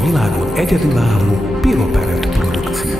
a világon egyedülálló piroperet produkció.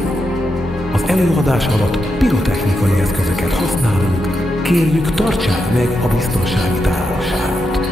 Az előadás alatt pirotechnikai eszközöket használunk, kérjük tartsák meg a biztonsági távolságot.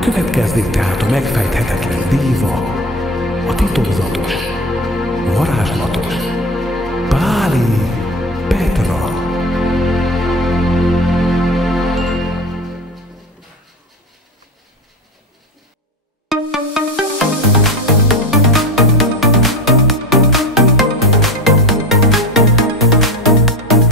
Következzék tehát a megfejthetetlen díva, a titokzatos, varázslatos, Bálint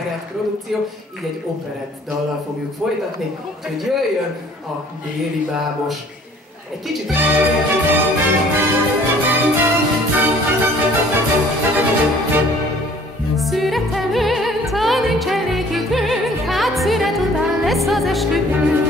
operett produkció, így egy operett dallal fogjuk folytatni, hogy jöjjön a Déli Bábos. Egy kicsit... Szürete önt, hát szüret után lesz az esküvünk.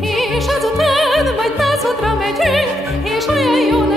És azután majd másodra megyünk, és olyan jó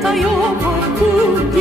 Tanta yo por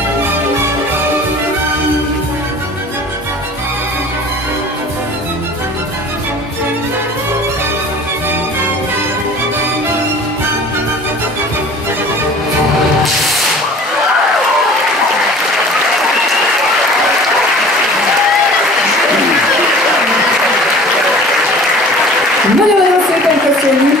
köszönjük.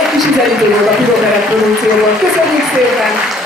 Egy kis üzenítő volt a Piromerek produkcióból. Köszönjük szépen!